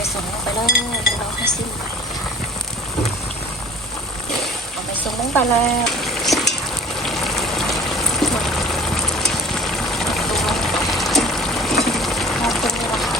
ไปส่งลงไปเลยเราให้สิ้นไปเอาไปส่งลงไปแล้วรอบตรงนี้ละค่ะ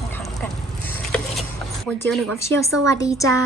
มาทำกัน คนเจียวหนึ่งวับเชียวสวัสดีจ้า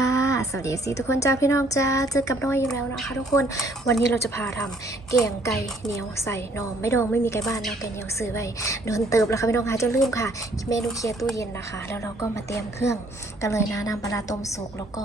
สวัสดีสิทุกคนจ้าพี่น้องจ้าเจอกับน้อยอีกแล้วนะคะทุกคนวันนี้เราจะพาทำแกงไก่เหนียวใส่นมไม่ดองไม่มีไก่บ้านเนาะแกงเหนียวซื้อไว้โดนเติบแล้วค่ะพี่น้องคะจะลืมค่ะ เมนูเคลียร์ตู้เย็นนะคะ แล้วเราก็มาเตรียมเครื่องกันเลยนะน้ำปลาร้าต้มสุกแล้วก็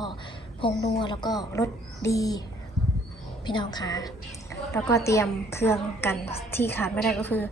พงนัวแล้วก็รสดีพี่น้องคะแล้วก็เตรียมเครื่องกันที่ขาดไม่ได้ก็คือ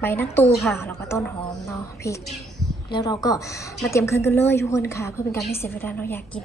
ใบนักตูค่ะแล้วก็ต้นหอมเนาะพริก แล้วเราก็มาเตรียมเครื่องกันเลยทุกคนค่ะ เพื่อเป็นการไม่เสียเวลาเราอยากกิน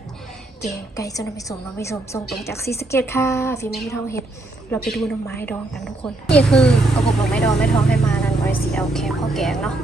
แกงไก่จนเราไปส่งเราไปส่งส่งตรงจากซีสเกตค่ะฝีมือไม่เท่าเห็ดเราไปดูน้ำไม้ดองกันทุกคนนี่คือเอาผมดอกไม้ดองไม้ท้องให้มานันไว้สีเอาแค่ข้าวแกงเนาะ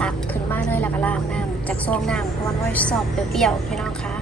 ตักขึ้นมาเลยแล้วก็ล้างน้ำจากซองน้ำเพราะว่าไว้สอบเปรี้ยวๆพี่น้องคะ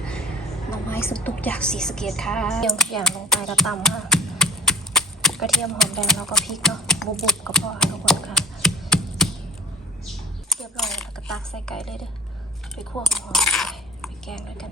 น้ำไม้สมตุกจากสีสเกตค่ะเตรียมทุกอย่างลงไปแล้วตำค่ะกระเทียมหอมแดงแล้วก็พริกเนาะบุบๆกับพ่อทุกคนค่ะ รียบร้อยแล้วก็ตักใส่ไก่เลยเด้อไปคั่วหอมไปไปแกงด้วยกัน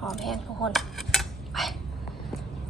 หอมแห้งทุกคนไป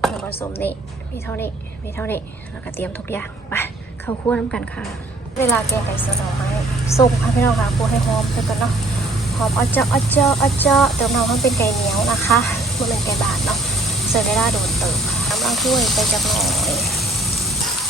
ส่วนผสมนี่มีเท่านี้มีเท่านี้แล้วก็เตรียมทุกอย่างไปเข้าคั่วน้ำกันค่ะ เวลาแกงไก่เสือดอไม้ส่งค่ะพี่น้องค่ะคั่วให้หอมไปก่อนเนาะหอมอ้อเจาะอ้อเจาะอ้อเจาะเติมน้ำให้เป็นไก่เหนียวนะคะมันเป็นไก่บาดเนาะเสิร์ฟได้ได้โดนเติมค่ะกำลังถ้วยไปจักหน่อย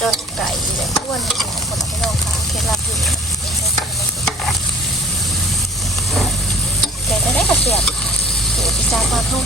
จนไก่แบบอ้วนของคนละพี่น้องค่ะเคล็ดลับอยู่ แกงจะได้กระเสียบสูตรอีสานมานเท่า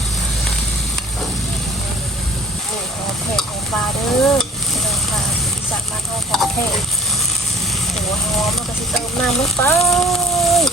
โอ้โหเผ็ดของปลาเด้อพี่น้องค่ะจานมาเท่าของเผ็ดหัวหอมแล้วก็สิเติมน้ำลงไป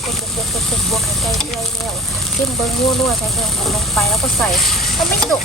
เป็นเป็นเป็นเป็นเป็นบวกไข่ไก่เรื่อยแล้วจิ้มเบิ้งนัวนัวใส่เครื่องหอมลงไปแล้วก็ใส่ถ้าไม่สุก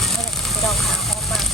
พี่น้องค่ะหอมมาก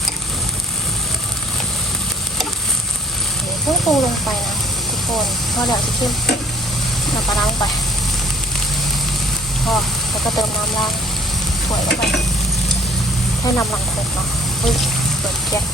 เดี๋ยวต้องปรุงลงไปนะทุกคนพอเดี๋ยวจะขึ้นน้ำปลาร้าลงไปพอแล้วก็เติมน้ำล้างถ้วยลงไป ให้น้ำลังคงเนาะเปิดแก๊ส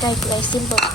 ใกล้เกลือซิมเบิร์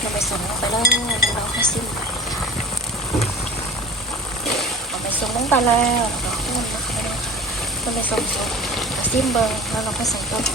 เราไปส่งลงไปแล้วเราให้ซิมไปเราไปส่งลงไปแล้วเราก็อุ่นนะคะเราไปส่งส่งซิมเบิร์แล้วเราก็ส่ต้นห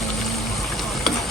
อืมหอมมาก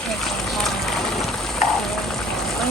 เผ็ดของปลาไม่ใส่ใจมาสกิลละค่ะรอบตรงนี้ละค่ะไปมา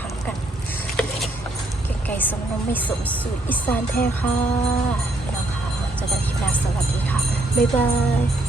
ทำกันเก่งไก่สมนมไม่สมสูตรอีสานแท้ค่ะน้องค่ะเจอกันคลิปหน้าสวัสดีค่ะ บ๊ายบาย